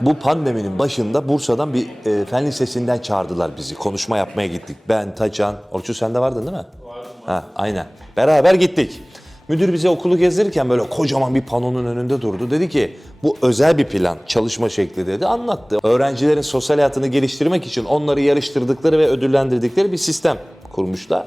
Bu pandeminin başında Bursa'dan bir e, fen lisesinden çağırdılar bizi. Konuşma yapmaya gittik. Ben, Taçan, Orçun sen de vardın değil mi? Vardım. Ha, aynen. Beraber gittik. Müdür bize okulu gezdirirken böyle kocaman bir panonun önünde durdu. Dedi ki bu özel bir plan, çalışma şekli dedi. Anlattı. Öğrencilerin sosyal hayatını geliştirmek için onları yarıştırdıkları ve ödüllendirdikleri bir sistem kurmuşlar.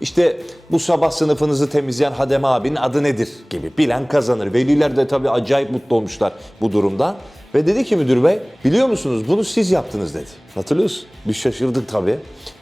İşte bu sabah sınıfınızı temizleyen Hadem abinin adı nedir gibi bilen kazanır. Veliler de tabii acayip mutlu olmuşlar bu durumdan. Ve dedi ki müdür bey biliyor musunuz bunu siz yaptınız dedi. Hatırlıyorsun? Biz şaşırdık tabii.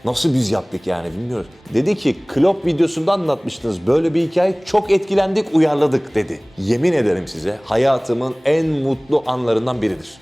Nasıl biz yaptık yani bilmiyoruz. Dedi ki Klopp videosunda anlatmıştınız böyle bir hikaye çok etkilendik uyarladık dedi. Yemin ederim size hayatımın en mutlu anlarından biridir.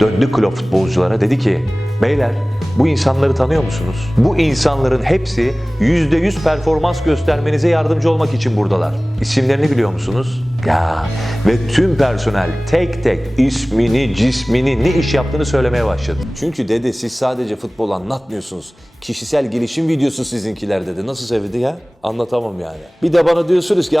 Döndü Klopp futbolculara dedi ki beyler bu insanları tanıyor musunuz? Bu insanların hepsi %100 performans göstermenize yardımcı olmak için buradalar. İsimlerini biliyor musunuz? Ya ve tüm personel tek tek ismini, cismini, ne iş yaptığını söylemeye başladı. Çünkü dedi siz sadece futbol anlatmıyorsunuz. Kişisel gelişim videosu sizinkiler dedi. Nasıl sevdi ya? Anlatamam yani. Bir de bana diyorsunuz ki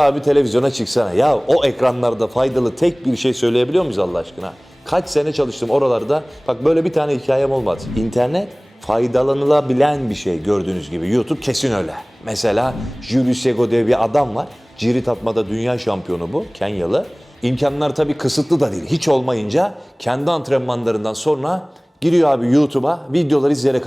abi televizyona çıksana. Ya o ekranlarda faydalı tek bir şey söyleyebiliyor muyuz Allah aşkına? Kaç sene çalıştım oralarda. Bak böyle bir tane hikayem olmadı. İnternet faydalanılabilen bir şey gördüğünüz gibi. YouTube kesin öyle. Mesela Julius Sego diye bir adam var. Cirit atmada dünya şampiyonu bu. Kenyalı. İmkanlar tabii kısıtlı da değil. Hiç olmayınca kendi antrenmanlarından sonra giriyor abi YouTube'a videolar izleyerek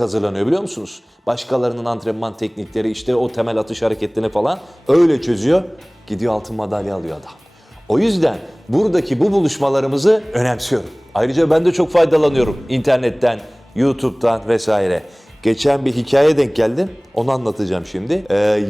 hazırlanıyor biliyor musunuz? Başkalarının antrenman teknikleri işte o temel atış hareketlerini falan öyle çözüyor. Gidiyor altın madalya alıyor adam. O yüzden buradaki bu buluşmalarımızı önemsiyorum. Ayrıca ben de çok faydalanıyorum internetten, YouTube'dan vesaire. Geçen bir hikaye denk geldim. Onu anlatacağım şimdi.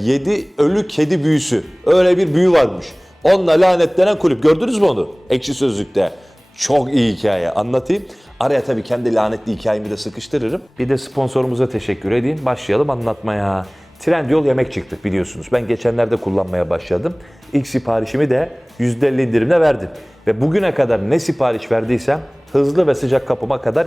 7 ölü kedi büyüsü. Öyle bir büyü varmış. Onunla lanetlenen kulüp. Gördünüz mü onu? Ekşi Sözlük'te. Çok iyi hikaye. Anlatayım. Araya tabii kendi lanetli hikayemi de sıkıştırırım. Bir de sponsorumuza teşekkür edeyim. Başlayalım anlatmaya. Trendyol yemek çıktık biliyorsunuz. Ben geçenlerde kullanmaya başladım. İlk siparişimi de %50 indirimle verdim. Ve bugüne kadar ne sipariş verdiysem hızlı ve sıcak kapıma kadar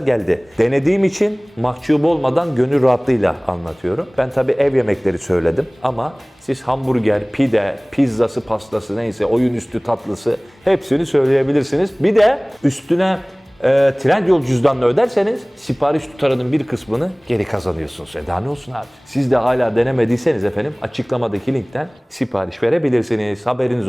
geldi. Denediğim için mahcup olmadan gönül rahatlığıyla anlatıyorum. Ben tabii ev yemekleri söyledim ama siz hamburger, pide, pizzası, pastası neyse oyun üstü tatlısı hepsini söyleyebilirsiniz. Bir de üstüne e, Trendyol cüzdanla öderseniz sipariş tutarının bir kısmını geri kazanıyorsunuz. E daha ne olsun abi? Siz de hala denemediyseniz efendim açıklamadaki linkten sipariş verebilirsiniz. Haberiniz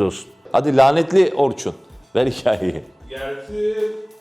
olsun. Hadi lanetli Orçun ver hikayeyi. Gelsin.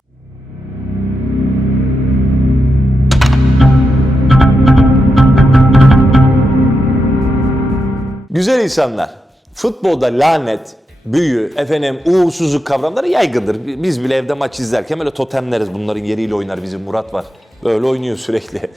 Güzel insanlar. Futbolda lanet, büyü, efendim uğursuzluk kavramları yaygındır. Biz bile evde maç izlerken böyle totemleriz. Bunların yeriyle oynar bizim Murat var. Böyle oynuyor sürekli.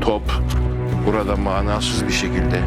Top burada manasız bir şekilde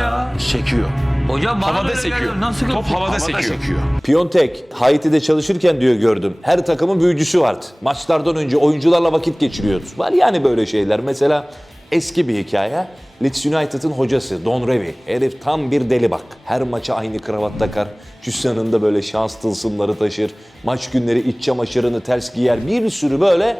ya. sekiyor. Hocam bana Havada böyle sekiyor. Nasıl Top havada, havada sekiyor. sekiyor. Piontek, Haiti'de çalışırken diyor gördüm. Her takımın büyücüsü vardı. Maçlardan önce oyuncularla vakit geçiriyordu. Var yani böyle şeyler. Mesela eski bir hikaye. Leeds United'ın hocası Don Revy. Herif tam bir deli bak. Her maça aynı kravat takar. Cüzdanında böyle şans tılsımları taşır. Maç günleri iç çamaşırını ters giyer. Bir sürü böyle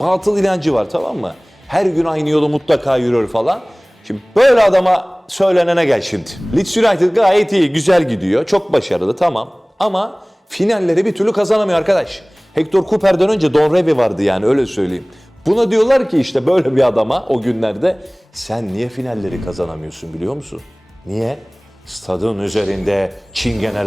batıl inancı var tamam mı? Her gün aynı yolu mutlaka yürür falan. Şimdi böyle adama söylenene gel şimdi. Leeds United gayet iyi, güzel gidiyor. Çok başarılı tamam. Ama finalleri bir türlü kazanamıyor arkadaş. Hector Cooper'den önce Don Revy vardı yani öyle söyleyeyim. Buna diyorlar ki işte böyle bir adama o günlerde sen niye finalleri kazanamıyorsun biliyor musun? Niye? Stadın üzerinde çingene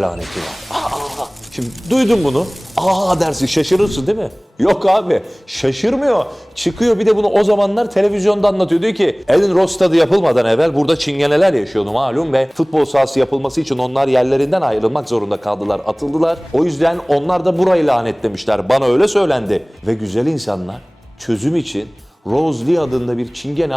laneti var. Aa! Şimdi duydun bunu. Aa dersin şaşırırsın değil mi? Yok abi şaşırmıyor. Çıkıyor bir de bunu o zamanlar televizyonda anlatıyor. Diyor ki Ellen Ross stadı yapılmadan evvel burada çingeneler yaşıyordu malum ve futbol sahası yapılması için onlar yerlerinden ayrılmak zorunda kaldılar, atıldılar. O yüzden onlar da burayı lanetlemişler. Bana öyle söylendi. Ve güzel insanlar çözüm için Rose Lee adında bir çingene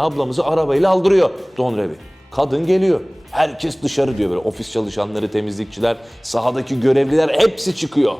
ablamızı arabayla aldırıyor Don Revy. Kadın geliyor. Herkes dışarı diyor böyle. Ofis çalışanları, temizlikçiler, sahadaki görevliler hepsi çıkıyor.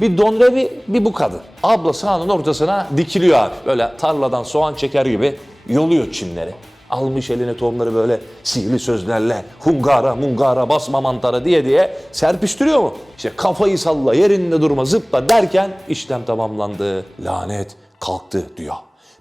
Bir Don Revy, bir bu kadın. Abla sahanın ortasına dikiliyor abi. Böyle tarladan soğan çeker gibi yoluyor çimleri. Almış eline tohumları böyle sihirli sözlerle hungara mungara basma mantara diye diye serpiştiriyor mu? İşte kafayı salla yerinde durma zıpla derken işlem tamamlandı. Lanet kalktı diyor.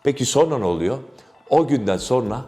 Peki sonra ne oluyor? O günden sonra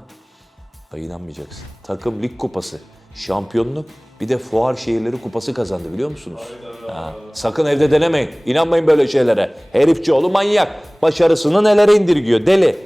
Ay inanmayacaksın. Takım lig kupası, şampiyonluk bir de fuar şehirleri kupası kazandı biliyor musunuz? Ha, sakın evde denemeyin. İnanmayın böyle şeylere. Herifçioğlu manyak. Başarısını nelere indirgiyor deli.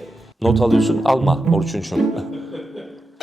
Not alıyorsun alma Orçunçum.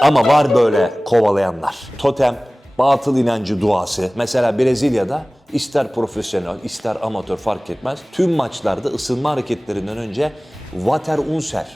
Ama var böyle kovalayanlar. Totem, batıl inancı duası. Mesela Brezilya'da ister profesyonel ister amatör fark etmez. Tüm maçlarda ısınma hareketlerinden önce Vater Unser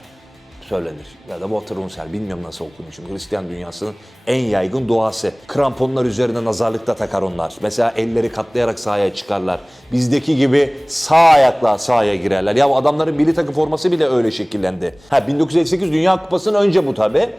söylenir. Ya da Water Unser bilmiyorum nasıl. Çünkü Hristiyan dünyasının en yaygın duası. Kramponlar üzerine nazarlık da takar onlar. Mesela elleri katlayarak sahaya çıkarlar. Bizdeki gibi sağ ayakla sahaya girerler. Ya adamların milli takım forması bile öyle şekillendi. Ha 1958 Dünya Kupası'nın önce bu tabi.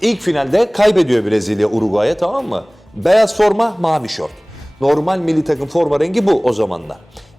İlk finalde kaybediyor Brezilya Uruguay'a tamam mı? Beyaz forma, mavi şort. Normal milli takım forma rengi bu o zamanlar.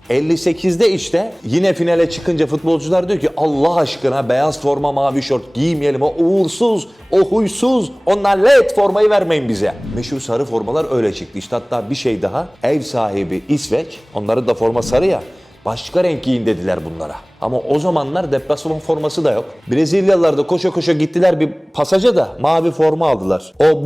58'de işte yine finale çıkınca futbolcular diyor ki Allah aşkına beyaz forma mavi şort giymeyelim. O uğursuz, o huysuz, onlar led formayı vermeyin bize. Meşhur sarı formalar öyle çıktı. İşte hatta bir şey daha ev sahibi İsveç, onların da forma sarı ya. Başka renk giyin dediler bunlara. Ama o zamanlar deplasman forması da yok. Brezilyalılar da koşa koşa gittiler bir pasaja da mavi forma aldılar. O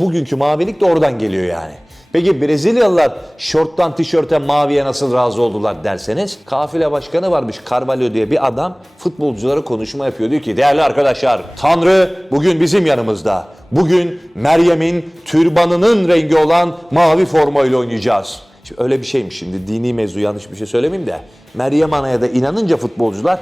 bugünkü mavilik de oradan geliyor yani. Peki Brezilyalılar şorttan tişörte maviye nasıl razı oldular derseniz kafile başkanı varmış Carvalho diye bir adam futbolculara konuşma yapıyor. Diyor ki değerli arkadaşlar Tanrı bugün bizim yanımızda. Bugün Meryem'in türbanının rengi olan mavi formayla oynayacağız. Şimdi öyle bir şeymiş şimdi dini mevzu yanlış bir şey söylemeyeyim de Meryem Ana'ya da inanınca futbolcular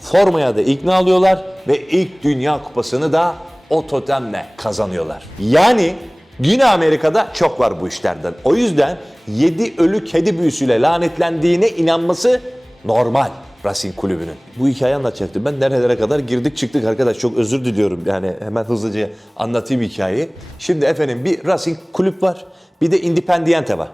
formaya da ikna alıyorlar ve ilk Dünya Kupası'nı da o totemle kazanıyorlar. Yani Güney Amerika'da çok var bu işlerden. O yüzden 7 ölü kedi büyüsüyle lanetlendiğine inanması normal Racing kulübünün. Bu hikayeyi anlatacaktım. Ben nerelere kadar girdik çıktık arkadaş. Çok özür diliyorum. Yani hemen hızlıca anlatayım hikayeyi. Şimdi efendim bir Racing kulüp var. Bir de Independiente var.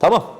Tamam.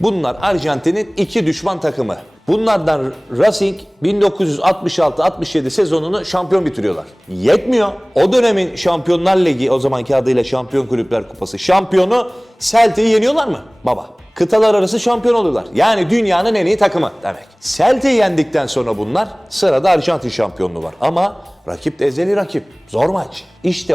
Bunlar Arjantin'in iki düşman takımı. Bunlardan Racing 1966-67 sezonunu şampiyon bitiriyorlar. Yetmiyor. O dönemin Şampiyonlar Ligi o zamanki adıyla Şampiyon Kulüpler Kupası şampiyonu Celtic'i yeniyorlar mı? Baba. Kıtalar arası şampiyon oluyorlar. Yani dünyanın en iyi takımı demek. Celtic'i yendikten sonra bunlar sırada Arjantin şampiyonluğu var. Ama rakip de ezeli rakip. Zor maç. İşte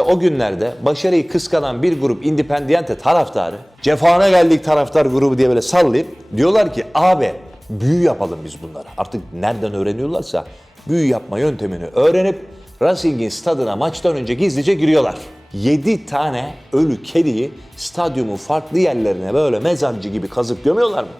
o günlerde başarıyı kıskanan bir grup Independiente taraftarı cefana geldik taraftar grubu diye böyle sallayıp diyorlar ki abi büyü yapalım biz bunlara. Artık nereden öğreniyorlarsa büyü yapma yöntemini öğrenip Racing'in stadına maçtan önce gizlice giriyorlar. 7 tane ölü kediyi stadyumun farklı yerlerine böyle mezarcı gibi kazıp gömüyorlar mı?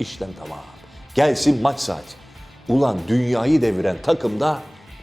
İşlem tamam. Gelsin maç saati. Ulan dünyayı deviren takımda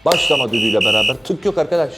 başlama düdüğüyle beraber tık yok arkadaş.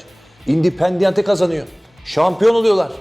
Independiente kazanıyor. Şampiyon oluyorlar.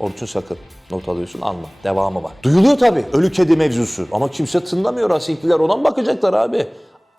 Orçun sakın. Not alıyorsun alma. Devamı var. Duyuluyor tabii ölü kedi mevzusu. Ama kimse tınlamıyor. Racing'liler ona mı bakacaklar abi?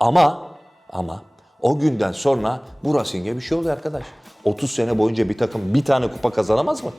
Ama ama o günden sonra bu Racing'e bir şey oluyor arkadaş. 30 sene boyunca bir takım bir tane kupa kazanamaz mı?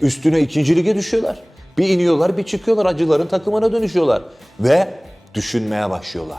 Üstüne ikinci lige düşüyorlar. Bir iniyorlar bir çıkıyorlar acıların takımına dönüşüyorlar. Ve düşünmeye başlıyorlar.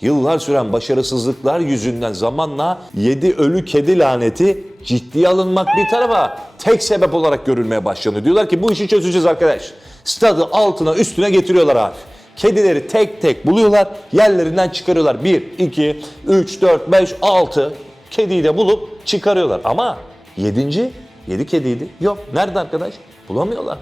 Yıllar süren başarısızlıklar yüzünden zamanla 7 ölü kedi laneti ciddiye alınmak bir tarafa tek sebep olarak görülmeye başlanıyor. Diyorlar ki bu işi çözeceğiz arkadaş. Stadı altına üstüne getiriyorlar abi. Kedileri tek tek buluyorlar, yerlerinden çıkarıyorlar. 1, 2, 3, 4, 5, 6 kediyi de bulup çıkarıyorlar. Ama 7. 7 kediydi. Yok. Nerede arkadaş? Bulamıyorlar.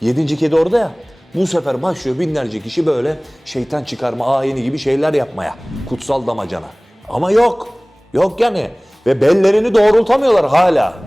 7. kedi orada ya. Bu sefer başlıyor binlerce kişi böyle şeytan çıkarma ayini gibi şeyler yapmaya. Kutsal damacana. Ama yok. Yok yani. Ve bellerini doğrultamıyorlar hala.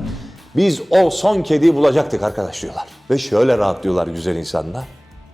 Biz o son kediyi bulacaktık arkadaş diyorlar. Ve şöyle rahatlıyorlar güzel insanlar.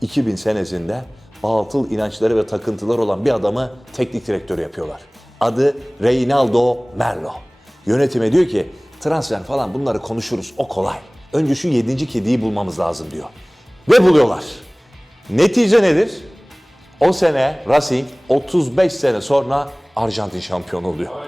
2000 senesinde batıl inançları ve takıntılar olan bir adamı teknik direktör yapıyorlar. Adı Reynaldo Merlo. Yönetime diyor ki transfer falan bunları konuşuruz o kolay. Önce şu 7. kediyi bulmamız lazım diyor. Ve buluyorlar. Netice nedir? O sene Racing 35 sene sonra Arjantin şampiyonu oluyor.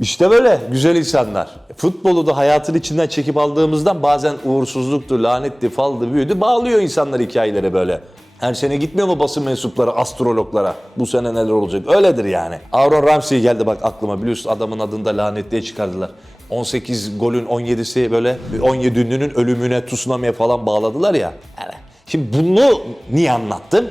İşte böyle güzel insanlar. Futbolu da hayatın içinden çekip aldığımızdan bazen uğursuzluktu, lanetti, faldı, büyüdü. Bağlıyor insanlar hikayelere böyle. Her sene gitmiyor mu basın mensupları astrologlara? Bu sene neler olacak? Öyledir yani. Aaron Ramsey geldi bak aklıma biliyorsun adamın adını da lanetliye çıkardılar. 18 golün 17'si böyle 17 ünlünün ölümüne, tsunami'ye falan bağladılar ya. Yani şimdi bunu niye anlattım?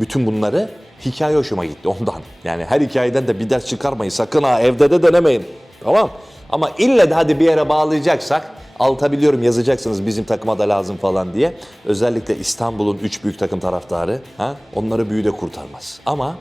Bütün bunları hikaye hoşuma gitti ondan. Yani her hikayeden de bir ders çıkarmayın. Sakın ha evde de denemeyin. Tamam Ama ille de hadi bir yere bağlayacaksak Altabiliyorum yazacaksınız bizim takıma da lazım falan diye. Özellikle İstanbul'un üç büyük takım taraftarı ha, onları büyü de kurtarmaz. Ama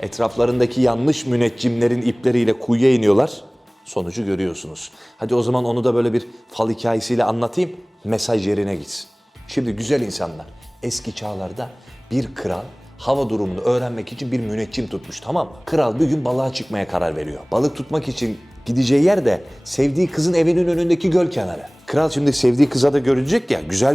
etraflarındaki yanlış müneccimlerin ipleriyle kuyuya iniyorlar. Sonucu görüyorsunuz. Hadi o zaman onu da böyle bir fal hikayesiyle anlatayım. Mesaj yerine gitsin. Şimdi güzel insanlar eski çağlarda bir kral hava durumunu öğrenmek için bir müneccim tutmuş tamam mı? Kral bir gün balığa çıkmaya karar veriyor. Balık tutmak için gideceği yer de sevdiği kızın evinin önündeki göl kenarı. Kral şimdi sevdiği kıza da görecek ya güzel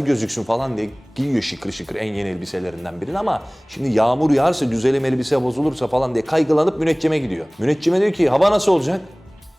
gözüksün falan diye giyiyor şıkır şıkır en yeni elbiselerinden birini ama şimdi yağmur yağarsa güzelim elbise bozulursa falan diye kaygılanıp müneccime gidiyor. Müneccime diyor ki hava nasıl olacak?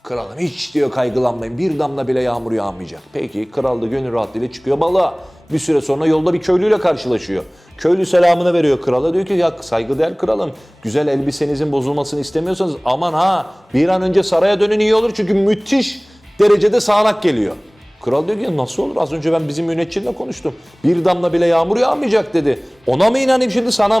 Kralım hiç diyor kaygılanmayın bir damla bile yağmur yağmayacak. Peki kral da gönül rahatlığıyla çıkıyor balığa. Bir süre sonra yolda bir köylüyle karşılaşıyor. Köylü selamını veriyor krala diyor ki ya saygıdeğer kralım güzel elbisenizin bozulmasını istemiyorsanız aman ha bir an önce saraya dönün iyi olur çünkü müthiş derecede sağanak geliyor. Kral diyor ki nasıl olur az önce ben bizim müneccimle konuştum. Bir damla bile yağmur yağmayacak dedi. Ona mı inanayım şimdi sana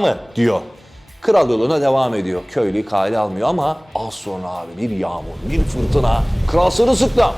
mı diyor. Kral yoluna devam ediyor. Köylüyü kale almıyor ama az sonra abi bir yağmur, bir fırtına. Kral sırılsıklam.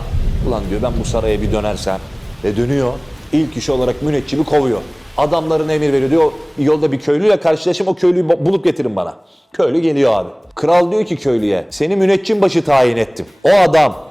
Ulan diyor ben bu saraya bir dönersem. Ve dönüyor. İlk iş olarak müneccimi kovuyor. Adamların emir veriyor diyor yolda bir köylüyle karşılaşayım o köylüyü bu- bulup getirin bana. Köylü geliyor abi. Kral diyor ki köylüye seni müneccim başı tayin ettim. O adam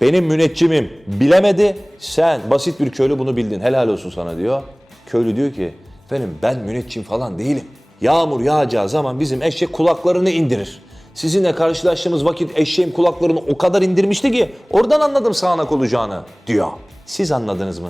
benim müneccimim bilemedi. Sen basit bir köylü bunu bildin. Helal olsun sana diyor. Köylü diyor ki efendim ben müneccim falan değilim. Yağmur yağacağı zaman bizim eşek kulaklarını indirir. Sizinle karşılaştığımız vakit eşeğim kulaklarını o kadar indirmişti ki oradan anladım sağanak olacağını diyor. Siz anladınız mı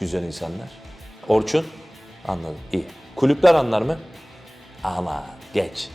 güzel insanlar? Orçun? Anladım. İyi. Kulüpler anlar mı? Ama geç.